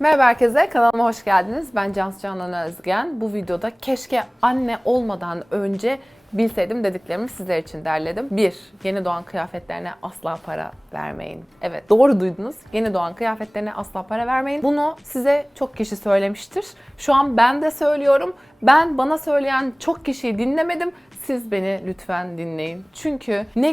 Merhaba herkese, kanalıma hoş geldiniz. Ben Cansu Canan Özgen. Bu videoda keşke anne olmadan önce bilseydim dediklerimi sizler için derledim. 1. Yeni doğan kıyafetlerine asla para vermeyin. Evet doğru duydunuz. Yeni doğan kıyafetlerine asla para vermeyin. Bunu size çok kişi söylemiştir. Şu an ben de söylüyorum. Ben bana söyleyen çok kişiyi dinlemedim. Siz beni lütfen dinleyin. Çünkü ne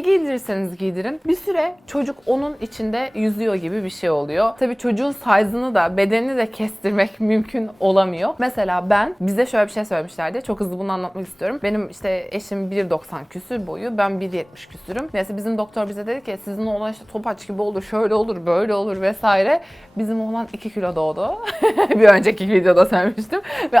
giydirirseniz giydirin bir süre çocuk onun içinde yüzüyor gibi bir şey oluyor. Tabii çocuğun size'ını da bedenini de kestirmek mümkün olamıyor. Mesela ben bize şöyle bir şey söylemişlerdi. Çok hızlı bunu anlatmak istiyorum. Benim işte eşim 1.90 küsür boyu. Ben 1.70 küsürüm. Neyse bizim doktor bize dedi ki sizin oğlan işte topaç gibi olur, şöyle olur, böyle olur vesaire. Bizim oğlan 2 kilo doğdu. bir önceki videoda söylemiştim. Ve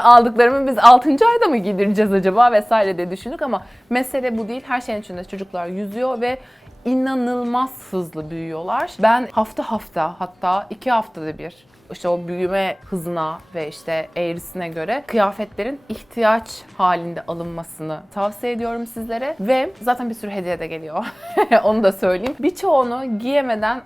aldıklarımı biz 6. ayda mı giydireceğiz acaba vesaire diye düşündük ama mesele bu değil. Her şeyin içinde çocuklar yüzüyor ve inanılmaz hızlı büyüyorlar. Ben hafta hafta hatta iki haftada bir işte o büyüme hızına ve işte eğrisine göre kıyafetlerin ihtiyaç halinde alınmasını tavsiye ediyorum sizlere. Ve zaten bir sürü hediye de geliyor. Onu da söyleyeyim. Birçoğunu giyemeden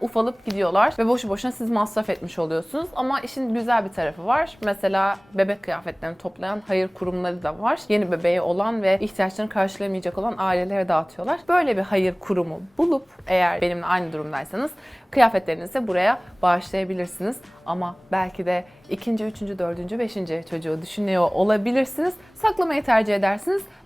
ufalıp gidiyorlar ve boşu boşuna siz masraf etmiş oluyorsunuz. Ama işin güzel bir tarafı var. Mesela bebek kıyafetlerini toplayan hayır kurumları da var. Yeni bebeği olan ve ihtiyaçlarını karşılayamayacak olan ailelere dağıtıyorlar. Böyle bir hayır kurumu bulup eğer benimle aynı durumdaysanız kıyafetlerinizi buraya bağışlayabilirsiniz. Ama belki de ikinci, üçüncü, dördüncü, beşinci çocuğu düşünüyor olabilirsiniz. Saklamayı tercih edersiniz.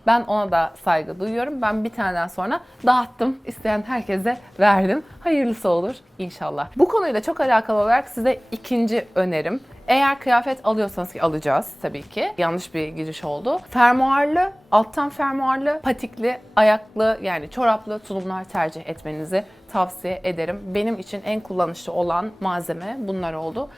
Ben ona da saygı duyuyorum. Ben bir taneden sonra dağıttım. İsteyen herkese verdim. Hayırlısı olur inşallah. Bu konuyla çok alakalı olarak size ikinci önerim. Eğer kıyafet alıyorsanız ki alacağız tabii ki. Yanlış bir giriş oldu. Fermuarlı, alttan fermuarlı, patikli, ayaklı yani çoraplı tulumlar tercih etmenizi tavsiye ederim. Benim için en kullanışlı olan malzeme bunlar oldu.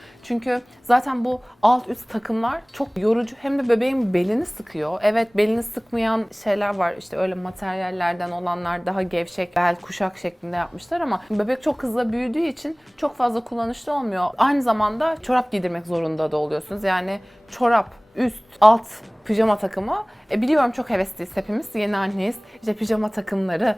Çünkü zaten bu alt üst takımlar çok yorucu hem de bebeğin belini sıkıyor. Evet belini sıkmayan şeyler var. İşte öyle materyallerden olanlar daha gevşek bel kuşak şeklinde yapmışlar ama bebek çok hızlı büyüdüğü için çok fazla kullanışlı olmuyor. Aynı zamanda çorap giydirmek zorunda da oluyorsunuz. Yani çorap, üst, alt pijama takımı. E biliyorum çok hevesliyiz hepimiz. Yeni anneyiz. İşte pijama takımları,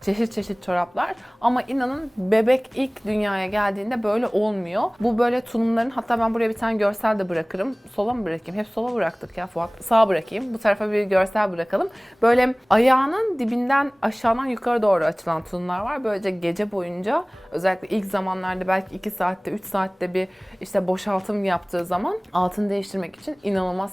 çeşit çeşit çoraplar. Ama inanın bebek ilk dünyaya geldiğinde böyle olmuyor. Bu böyle tulumların hatta ben buraya bir tane görsel de bırakırım. Sola mı bırakayım? Hep sola bıraktık ya Fuat. Sağa bırakayım. Bu tarafa bir görsel bırakalım. Böyle ayağının dibinden aşağıdan yukarı doğru açılan tulumlar var. Böylece gece boyunca özellikle ilk zamanlarda belki 2 saatte 3 saatte bir işte boşaltım yaptığı zaman altını değiştirmek için inanılmaz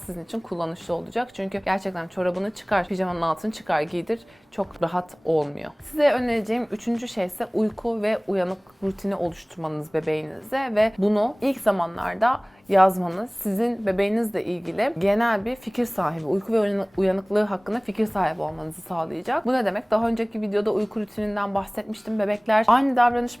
sizin için kullanışlı olacak. Çünkü gerçekten çorabını çıkar, pijamanın altını çıkar giydir. Çok rahat olmuyor. Size önereceğim üçüncü şey ise uyku ve uyanık rutini oluşturmanız bebeğinize ve bunu ilk zamanlarda yazmanız sizin bebeğinizle ilgili genel bir fikir sahibi, uyku ve uyanı- uyanıklığı hakkında fikir sahibi olmanızı sağlayacak. Bu ne demek? Daha önceki videoda uyku rutininden bahsetmiştim. Bebekler aynı davranış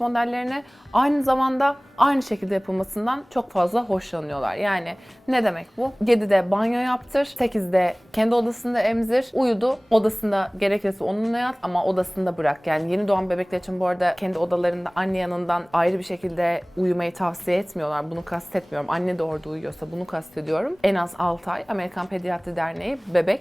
modellerini aynı zamanda aynı şekilde yapılmasından çok fazla hoşlanıyorlar. Yani ne demek bu? 7'de banyo yaptır, 8'de kendi odasında emzir, uyudu, odasında gerekirse onunla yat ama odasında bırak. Yani yeni doğan bebekler için bu arada kendi odalarında anne yanından ayrı bir şekilde uyumayı tavsiye etmiyorlar. Bunu kastetmiyorum. Anne de orada uyuyorsa bunu kastediyorum. En az 6 ay Amerikan Pediatri Derneği bebek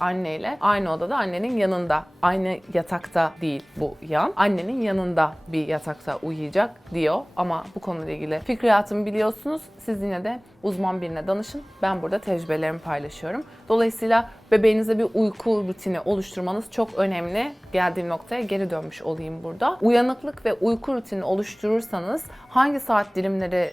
anneyle aynı odada annenin yanında. Aynı yatakta değil bu yan. Annenin yanında bir yatakta uyuyacak diyor. Ama bu konuyla ilgili fikriyatımı biliyorsunuz. Siz yine de uzman birine danışın. Ben burada tecrübelerimi paylaşıyorum. Dolayısıyla bebeğinize bir uyku rutini oluşturmanız çok önemli. Geldiğim noktaya geri dönmüş olayım burada. Uyanıklık ve uyku rutini oluşturursanız hangi saat dilimleri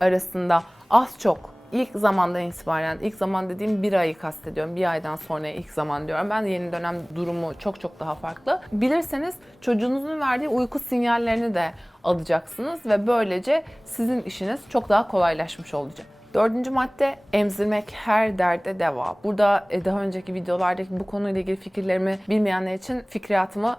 arasında az çok ilk zamandan itibaren, ilk zaman dediğim bir ayı kastediyorum. Bir aydan sonra ilk zaman diyorum. Ben yeni dönem durumu çok çok daha farklı. Bilirseniz çocuğunuzun verdiği uyku sinyallerini de alacaksınız ve böylece sizin işiniz çok daha kolaylaşmış olacak. Dördüncü madde emzirmek her derde deva. Burada e, daha önceki videolardaki bu konuyla ilgili fikirlerimi bilmeyenler için fikriyatımı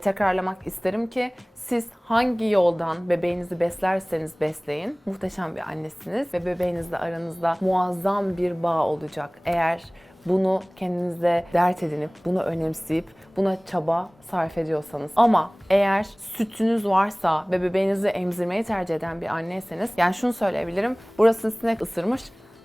tekrarlamak isterim ki siz hangi yoldan bebeğinizi beslerseniz besleyin muhteşem bir annesiniz ve bebeğinizle aranızda muazzam bir bağ olacak. Eğer bunu kendinize dert edinip, bunu önemseyip, buna çaba sarf ediyorsanız. Ama eğer sütünüz varsa ve bebeğinizi emzirmeyi tercih eden bir anneyseniz, yani şunu söyleyebilirim, burasını sinek ısırmış,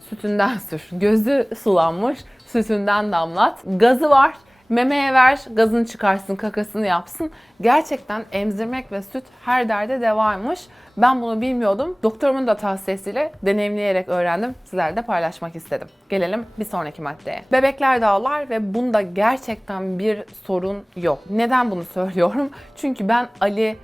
sütünden sür. Gözü sulanmış, sütünden damlat. Gazı var, memeye ver, gazını çıkarsın, kakasını yapsın. Gerçekten emzirmek ve süt her derde devaymış. Ben bunu bilmiyordum. Doktorumun da tavsiyesiyle deneyimleyerek öğrendim. Sizlerle de paylaşmak istedim. Gelelim bir sonraki maddeye. Bebekler de ağlar ve bunda gerçekten bir sorun yok. Neden bunu söylüyorum? Çünkü ben Ali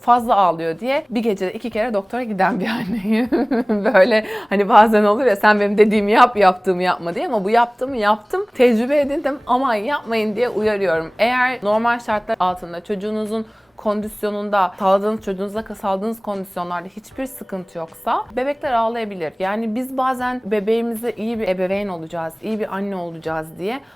fazla ağlıyor diye bir gecede iki kere doktora giden bir anneyim. Böyle hani bazen olur ya sen benim dediğimi yap, yaptığımı yapma diye ama bu yaptığımı yaptım. Tecrübe edindim ama yapmayın diye uyarıyorum. Eğer normal şartlar altında çocuğunuzun kondisyonunda, sağladığınız çocuğunuzla sağladığınız kondisyonlarda hiçbir sıkıntı yoksa bebekler ağlayabilir. Yani biz bazen bebeğimize iyi bir ebeveyn olacağız, iyi bir anne olacağız diye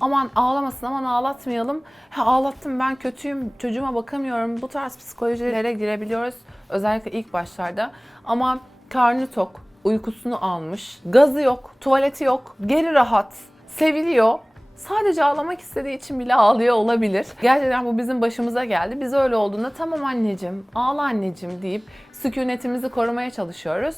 aman ağlamasın aman ağlatmayalım. Ha ağlattım ben kötüyüm, çocuğuma bakamıyorum. Bu tarz psikolojilere girebiliyoruz özellikle ilk başlarda. Ama karnı tok, uykusunu almış, gazı yok, tuvaleti yok, geri rahat, seviliyor. Sadece ağlamak istediği için bile ağlıyor olabilir. Gerçekten bu bizim başımıza geldi. Biz öyle olduğunda tamam anneciğim, ağla anneciğim deyip sükunetimizi korumaya çalışıyoruz.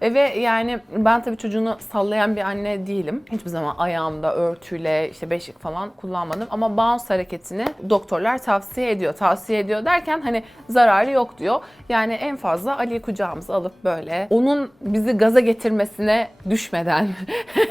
E ve yani ben tabii çocuğunu sallayan bir anne değilim. Hiçbir zaman ayağımda örtüyle, işte beşik falan kullanmadım. Ama bounce hareketini doktorlar tavsiye ediyor. Tavsiye ediyor derken hani zararı yok diyor. Yani en fazla Ali'yi kucağımıza alıp böyle onun bizi gaza getirmesine düşmeden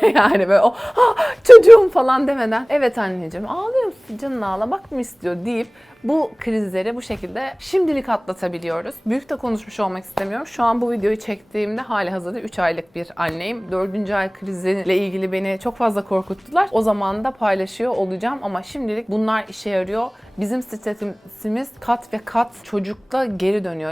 yani böyle o "Ah, çocuğum falan demeden evet anneciğim ağlıyor musun canın ağlamak mı istiyor deyip bu krizleri bu şekilde şimdilik atlatabiliyoruz. Büyük de konuşmuş olmak istemiyorum. Şu an bu videoyu çektiğimde hali hazırda 3 aylık bir anneyim. 4. ay kriziyle ilgili beni çok fazla korkuttular. O zaman da paylaşıyor olacağım ama şimdilik bunlar işe yarıyor. Bizim stresimiz kat ve kat çocukta geri dönüyor.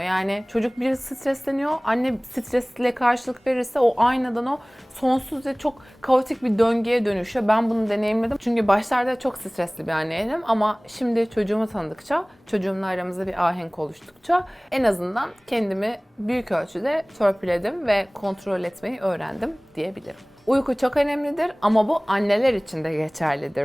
Yani çocuk bir stresleniyor. Anne stresle karşılık verirse o aynadan o sonsuz ve çok kaotik bir döngüye dönüşüyor. Ben bunu deneyimledim. Çünkü başlarda çok stresli bir anneydim ama şimdi çocuğumu tanıdıkça, çocuğumla aramızda bir ahenk oluştukça en azından kendimi büyük ölçüde törpüledim ve kontrol etmeyi öğrendim diyebilirim. Uyku çok önemlidir ama bu anneler için de geçerlidir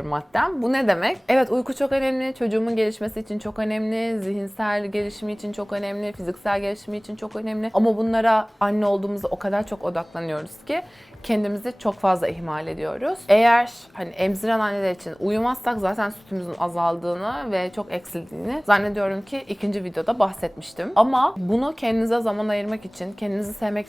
maddem. Bu ne demek? Evet uyku çok önemli, çocuğumun gelişmesi için çok önemli, zihinsel gelişimi için çok önemli, fiziksel gelişimi için çok önemli. Ama bunlara anne olduğumuzda o kadar çok odaklanıyoruz ki kendimizi çok fazla ihmal ediyoruz. Eğer hani emziren anneler için uyumazsak zaten sütümüzün azaldığını ve çok eksildiğini zannediyorum ki ikinci videoda bahsetmiştim. Ama bunu kendinize zaman ayırmak için, kendinizi sevmek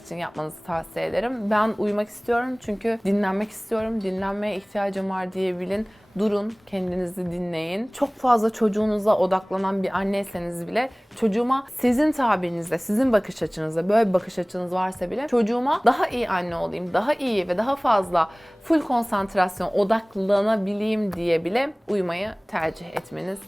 için yapmanızı tavsiye ederim. Ben uyumak istiyorum çünkü dinlenmek istiyorum. Dinlenmeye ihtiyacım var diyebilin. Durun, kendinizi dinleyin. Çok fazla çocuğunuza odaklanan bir anneyseniz bile çocuğuma sizin tabirinizle, sizin bakış açınızla, böyle bir bakış açınız varsa bile çocuğuma daha iyi anne olayım, daha iyi ve daha fazla full konsantrasyon odaklanabileyim diye bile uyumayı tercih etmeniz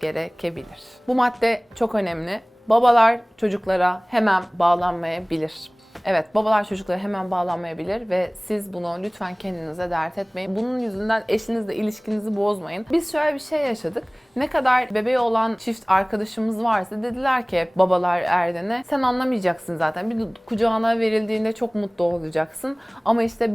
gerekebilir. Bu madde çok önemli. Babalar çocuklara hemen bağlanmayabilir. Evet, babalar çocuklara hemen bağlanmayabilir ve siz bunu lütfen kendinize dert etmeyin. Bunun yüzünden eşinizle ilişkinizi bozmayın. Biz şöyle bir şey yaşadık. Ne kadar bebeği olan çift arkadaşımız varsa dediler ki babalar Erden'e sen anlamayacaksın zaten. Bir kucağına verildiğinde çok mutlu olacaksın. Ama işte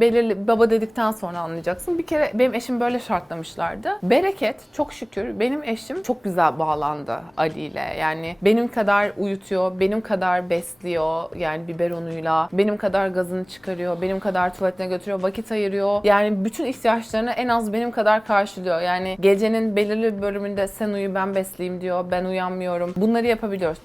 belirli baba dedikten sonra anlayacaksın. Bir kere benim eşim böyle şartlamışlardı. Bereket çok şükür benim eşim çok güzel bağlandı Ali ile. Yani benim kadar uyutuyor, benim kadar besliyor. Yani biberonuyla benim kadar gazını çıkarıyor, benim kadar tuvaletine götürüyor, vakit ayırıyor. Yani bütün ihtiyaçlarını en az benim kadar karşılıyor. Yani gecenin belirli bir bölümünde sen uyu ben besleyeyim diyor, ben uyanmıyorum. Bunları yapabiliyoruz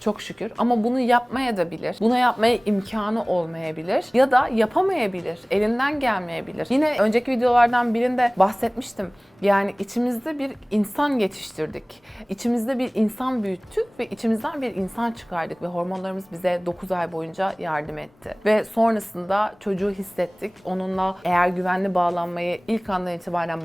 çok şükür. Ama bunu yapmaya da bilir. Buna yapmaya imkanı olmayabilir. Ya da yapamayabilir. Elinden gelmeyebilir. Yine önceki videolardan birinde bahsetmiştim. Yani içimizde bir insan yetiştirdik. İçimizde bir insan büyüttük ve içimizden bir insan çıkardık ve hormonlarımız bize 9 ay boyunca yardım etti. Ve sonrasında çocuğu hissettik. Onunla eğer güvenli bağlanmayı ilk andan itibaren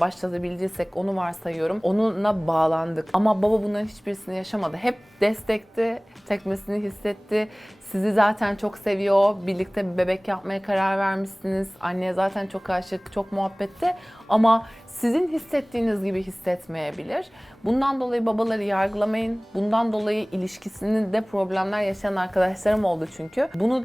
başlatabildiysek onu varsayıyorum. Onunla bağlandık. Ama baba bunların hiçbirisini yaşamadı. Hep destekti, tekmesini hissetti. Sizi zaten çok seviyor. Birlikte bir bebek yapmaya karar vermişsiniz. Anneye zaten çok aşık, çok muhabbette. Ama sizin hissettiğiniz gibi hissetmeyebilir. Bundan dolayı babaları yargılamayın. Bundan dolayı ilişkisinin de problemler yaşayan arkadaşlarım oldu çünkü. Bunu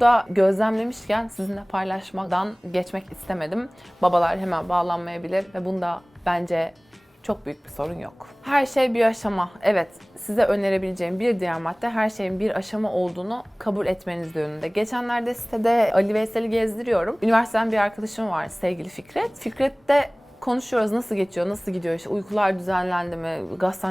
da gözlemlemişken sizinle paylaşmadan geçmek istemedim. Babalar hemen bağlanmayabilir ve bunda bence çok büyük bir sorun yok. Her şey bir aşama. Evet, size önerebileceğim bir diğer madde her şeyin bir aşama olduğunu kabul etmeniz yönünde. Geçenlerde sitede Ali Veysel'i gezdiriyorum. Üniversiteden bir arkadaşım var sevgili Fikret. Fikret de konuşuyoruz nasıl geçiyor, nasıl gidiyor işte uykular düzenlendi mi, gaz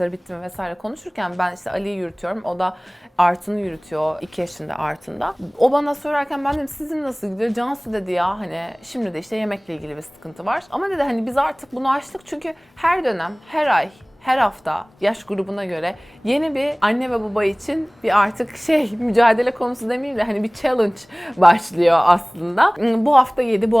bitti mi vesaire konuşurken ben işte Ali'yi yürütüyorum. O da Artun'u yürütüyor 2 yaşında Artun'da. O bana sorarken ben dedim sizin nasıl gidiyor? Cansu dedi ya hani şimdi de işte yemekle ilgili bir sıkıntı var. Ama dedi hani biz artık bunu aştık çünkü her dönem, her ay her hafta yaş grubuna göre yeni bir anne ve baba için bir artık şey mücadele konusu demeyeyim de hani bir challenge başlıyor aslında. Hmm, Bu hafta yedi, bu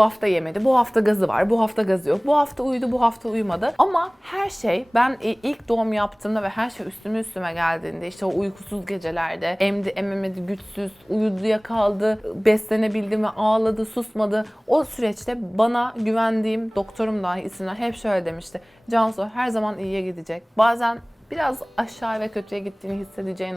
hafta yemedi. Bu hafta gazı var, bu hafta gazı yok. Bu hafta uyudu, bu hafta uyumadı. Ama her şey ben ilk doğum yaptığımda ve her şey üstüme üstüme geldiğinde işte o uykusuz gecelerde emdi, ememedi, güçsüz, uyuduya kaldı, beslenebildi mi, ağladı, susmadı. O süreçte bana güvendiğim doktorum dahi isimler hep şöyle demişti. Cansu her zaman iyiye gidecek. Bazen biraz aşağı ve kötüye gittiğini hissedeceğin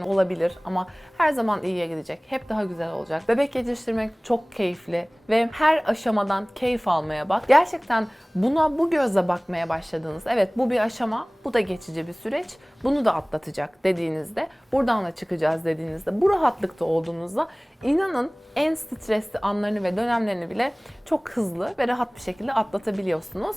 olabilir ama her zaman iyiye gidecek. Hep daha güzel olacak. Bebek yetiştirmek çok keyifli ve her aşamadan keyif almaya bak. Gerçekten buna bu gözle bakmaya başladığınız, evet bu bir aşama, bu da geçici bir süreç, bunu da atlatacak dediğinizde, buradan da çıkacağız dediğinizde, bu rahatlıkta olduğunuzda inanın en stresli anlarını ve dönemlerini bile çok hızlı ve rahat bir şekilde atlatabiliyorsunuz.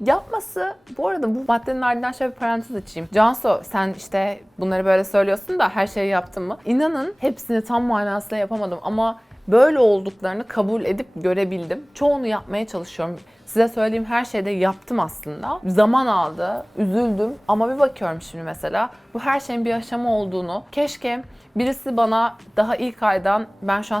Yapması, bu arada bu maddenin ardından şöyle bir parantez açayım. Cansu sen işte bunları böyle söylüyorsun da her şeyi yaptın mı? İnanın hepsini tam manasıyla yapamadım ama böyle olduklarını kabul edip görebildim. Çoğunu yapmaya çalışıyorum. Size söyleyeyim her şeyde yaptım aslında. Zaman aldı, üzüldüm ama bir bakıyorum şimdi mesela bu her şeyin bir aşama olduğunu. Keşke birisi bana daha ilk aydan, ben şu an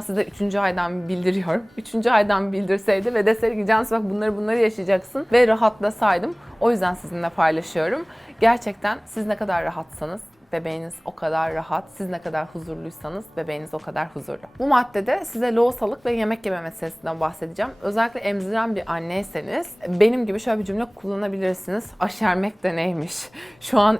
size 3. aydan bildiriyorum. 3. aydan bildirseydi ve deseydi ki Cansu bak bunları bunları yaşayacaksın ve rahatlasaydım. O yüzden sizinle paylaşıyorum. Gerçekten siz ne kadar rahatsanız bebeğiniz o kadar rahat, siz ne kadar huzurluysanız bebeğiniz o kadar huzurlu. Bu maddede size loğusalık ve yemek yeme meselesinden bahsedeceğim. Özellikle emziren bir anneyseniz benim gibi şöyle bir cümle kullanabilirsiniz. Aşermek de neymiş? Şu an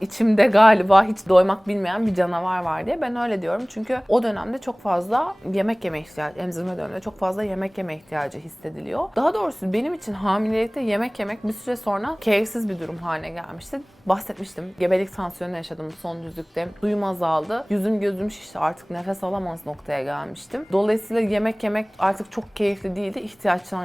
içimde galiba hiç doymak bilmeyen bir canavar var diye ben öyle diyorum. Çünkü o dönemde çok fazla yemek yeme ihtiyacı, emzirme döneminde çok fazla yemek yeme ihtiyacı hissediliyor. Daha doğrusu benim için hamilelikte yemek yemek bir süre sonra keyifsiz bir durum haline gelmişti. Bahsetmiştim. Gebelik tansiyonu yaşadım son düzlükte. Duyum azaldı. Yüzüm gözüm şişti. Artık nefes alamaz noktaya gelmiştim. Dolayısıyla yemek yemek artık çok keyifli değildi. İhtiyaçtan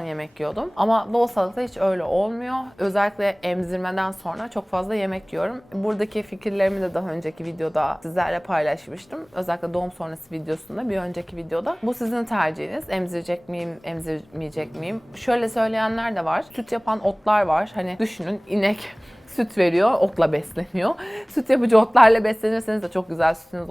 yemek yiyordum. Ama loğusalıkta hiç öyle olmuyor. Özellikle emzirmeden sonra çok fazla yemek yiyorum. Buradaki fikirlerimi de daha önceki videoda sizlerle paylaşmıştım. Özellikle doğum sonrası videosunda bir önceki videoda. Bu sizin tercihiniz. Emzirecek miyim, emzirmeyecek miyim? Şöyle söyleyenler de var. Süt yapan otlar var. Hani düşünün inek süt veriyor, otla besleniyor. Süt yapıcı otlarla beslenirseniz de çok güzel sütünüz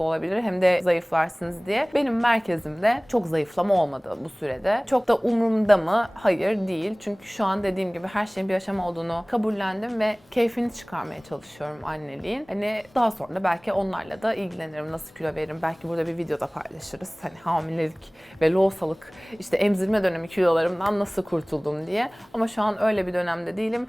olabilir. Hem de zayıflarsınız diye. Benim merkezimde çok zayıflama olmadı bu sürede. Çok da umurumda mı? Hayır değil. Çünkü şu an dediğim gibi her şeyin bir aşama olduğunu kabullendim ve keyfini çıkarmaya çalışıyorum anneliğin. Hani daha sonra belki onlarla da ilgilenirim. Nasıl kilo veririm? Belki burada bir videoda paylaşırız. Hani hamilelik ve loğusalık, işte emzirme dönemi kilolarımdan nasıl kurtuldum diye. Ama şu an öyle bir dönemde değilim.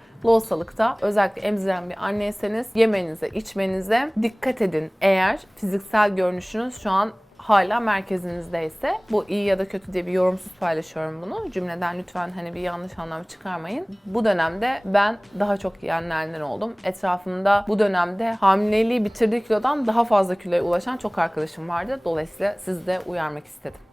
Loğusalıkta özellikle emziren bir anneyseniz yemenize, içmenize dikkat edin. Eğer fiziksel görünüşünüz şu an hala merkezinizdeyse bu iyi ya da kötü diye bir yorumsuz paylaşıyorum bunu. Cümleden lütfen hani bir yanlış anlam çıkarmayın. Bu dönemde ben daha çok yiyenlerden oldum. Etrafımda bu dönemde hamileliği bitirdiği kilodan daha fazla kiloya ulaşan çok arkadaşım vardı. Dolayısıyla sizi de uyarmak istedim.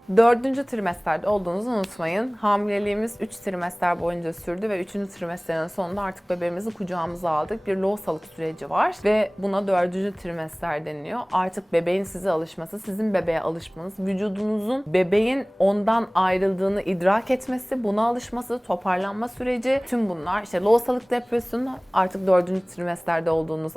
Dördüncü trimesterde olduğunuzu unutmayın. Hamileliğimiz 3 trimester boyunca sürdü ve 3. trimesterin sonunda artık bebeğimizi kucağımıza aldık. Bir loğusalık süreci var ve buna dördüncü trimester deniliyor. Artık bebeğin size alışması, sizin bebeğe alışmanız, vücudunuzun bebeğin ondan ayrıldığını idrak etmesi, buna alışması, toparlanma süreci, tüm bunlar işte loğusalık depresyonu artık dördüncü trimesterde olduğunuz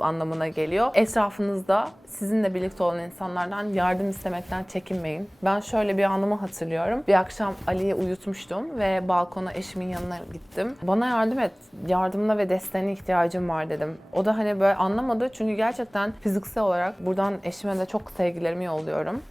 anlamına geliyor. Etrafınızda sizinle birlikte olan insanlardan yardım istemekten çekinmeyin. Ben şöyle bir anımı hatırlıyorum. Bir akşam Ali'yi uyutmuştum ve balkona eşimin yanına gittim. Bana yardım et, yardımına ve desteğine ihtiyacım var dedim. O da hani böyle anlamadı çünkü gerçekten fiziksel olarak buradan eşime de çok sevgilerimi yolluyorum.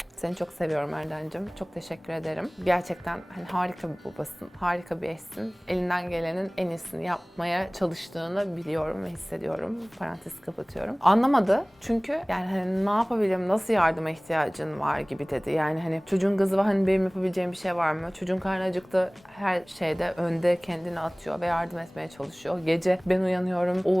Seni çok seviyorum Erden'cim. Çok teşekkür ederim. Gerçekten hani harika bir babasın, harika bir eşsin. Elinden gelenin en iyisini yapmaya çalıştığını biliyorum ve hissediyorum. Parantez kapatıyorum. Anlamadı çünkü yani hani ne yapabilirim, nasıl yardıma ihtiyacın var gibi dedi. Yani hani çocuğun gazı var, hani benim yapabileceğim bir şey var mı? Çocuğun karnı acıktı, her şeyde önde kendini atıyor ve yardım etmeye çalışıyor. Gece ben uyanıyorum, o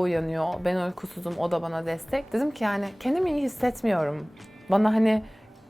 uyanıyor. Ben uykusuzum, o da bana destek. Dedim ki yani kendimi iyi hissetmiyorum. Bana hani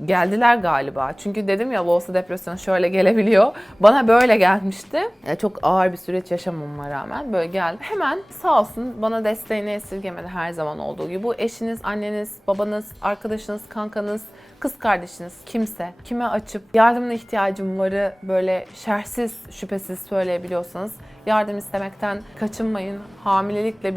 geldiler galiba. Çünkü dedim ya Loğusa depresyonu şöyle gelebiliyor. Bana böyle gelmişti. Ya çok ağır bir süreç yaşamama rağmen böyle geldi. Hemen sağ olsun bana desteğini esirgemedi her zaman olduğu gibi. Bu eşiniz, anneniz, babanız, arkadaşınız, kankanız, kız kardeşiniz, kimse, kime açıp yardımına ihtiyacım varı böyle şersiz, şüphesiz söyleyebiliyorsanız yardım istemekten kaçınmayın. Hamilelikle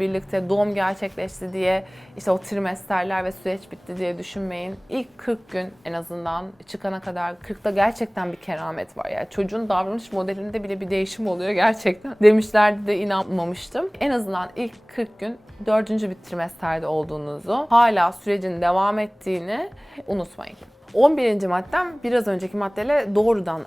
birlikte doğum gerçekleşti diye işte o trimesterler ve süreç bitti diye düşünmeyin. İlk 40 gün en azından çıkana kadar 40'ta gerçekten bir keramet var. Yani çocuğun davranış modelinde bile bir değişim oluyor gerçekten. Demişlerdi de inanmamıştım. En azından ilk 40 gün dördüncü bir trimesterde olduğunuzu, hala sürecin devam ettiğini unutmayın. 11. maddem biraz önceki maddeyle doğrudan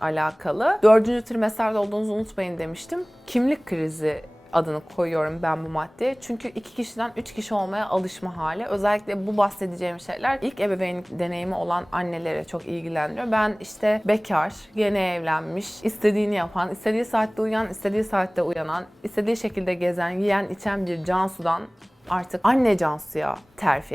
alakalı. 4. trimesterde olduğunuzu unutmayın demiştim. Kimlik krizi adını koyuyorum ben bu maddeye. Çünkü iki kişiden üç kişi olmaya alışma hali. Özellikle bu bahsedeceğim şeyler ilk ebeveynlik deneyimi olan annelere çok ilgilendiriyor. Ben işte bekar, yeni evlenmiş, istediğini yapan, istediği saatte uyuyan, istediği saatte uyanan, istediği şekilde gezen, yiyen, içen bir Cansu'dan artık anne Cansu'ya terfi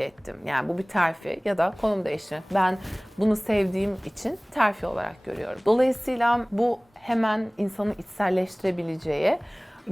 ettim. Yani bu bir terfi ya da konum değiştirme. Ben bunu sevdiğim için terfi olarak görüyorum. Dolayısıyla bu hemen insanı içselleştirebileceği,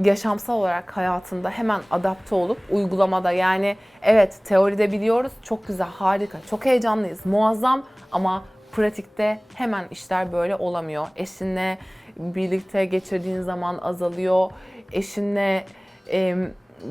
yaşamsal olarak hayatında hemen adapte olup uygulamada yani evet teoride biliyoruz çok güzel harika çok heyecanlıyız muazzam ama pratikte hemen işler böyle olamıyor. Eşinle birlikte geçirdiğin zaman azalıyor. Eşinle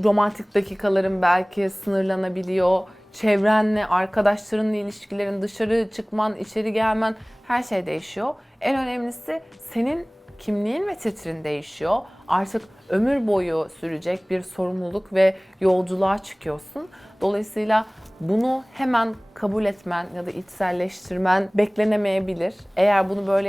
romantik dakikaların belki sınırlanabiliyor. Çevrenle, arkadaşlarınla ilişkilerin, dışarı çıkman, içeri gelmen her şey değişiyor. En önemlisi senin kimliğin ve titrin değişiyor. Artık ömür boyu sürecek bir sorumluluk ve yolculuğa çıkıyorsun. Dolayısıyla bunu hemen kabul etmen ya da içselleştirmen beklenemeyebilir. Eğer bunu böyle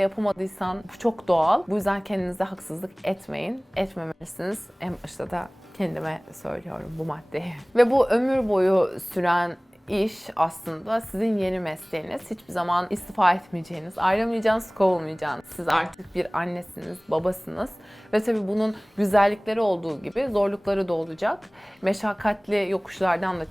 yapamadıysan bu çok doğal. Bu yüzden kendinize haksızlık etmeyin. Etmemelisiniz. En başta da kendime söylüyorum bu maddeyi. Ve bu ömür boyu süren iş aslında sizin yeni mesleğiniz. Hiçbir zaman istifa etmeyeceğiniz, ayrılmayacağınız, kovulmayacağınız. Siz artık bir annesiniz, babasınız. Ve tabii bunun güzellikleri olduğu gibi zorlukları da olacak. Meşakkatli yokuşlardan da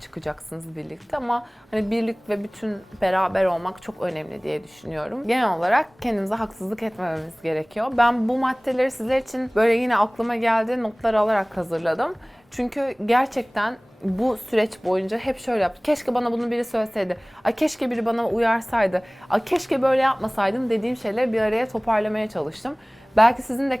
çıkacaksınız birlikte ama hani birlik ve bütün beraber olmak çok önemli diye düşünüyorum. Genel olarak kendimize haksızlık etmememiz gerekiyor. Ben bu maddeleri sizler için böyle yine aklıma geldi notlar alarak hazırladım. Çünkü gerçekten bu süreç boyunca hep şöyle yaptım. Keşke bana bunu biri söyleseydi. Ay keşke biri bana uyarsaydı. Ay keşke böyle yapmasaydım dediğim şeyleri bir araya toparlamaya çalıştım. Belki sizin de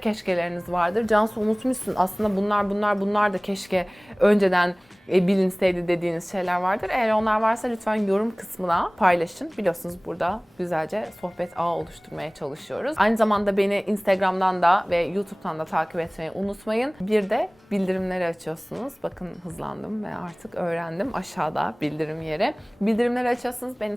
keşkeleriniz vardır. Cansu unutmuşsun aslında bunlar bunlar bunlar da keşke önceden e, bilinseydi dediğiniz şeyler vardır. Eğer onlar varsa lütfen yorum kısmına paylaşın. Biliyorsunuz burada güzelce sohbet ağı oluşturmaya çalışıyoruz. Aynı zamanda beni Instagram'dan da ve YouTube'dan da takip etmeyi unutmayın. Bir de bildirimleri açıyorsunuz. Bakın hızlandım ve artık öğrendim aşağıda bildirim yeri. Bildirimleri açıyorsunuz, beni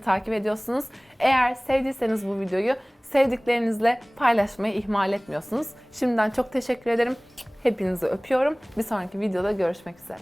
takip ediyorsunuz. Eğer sevdiyseniz bu videoyu sevdiklerinizle paylaşmayı ihmal etmiyorsunuz. Şimdiden çok teşekkür ederim. Hepinizi öpüyorum. Bir sonraki videoda görüşmek üzere.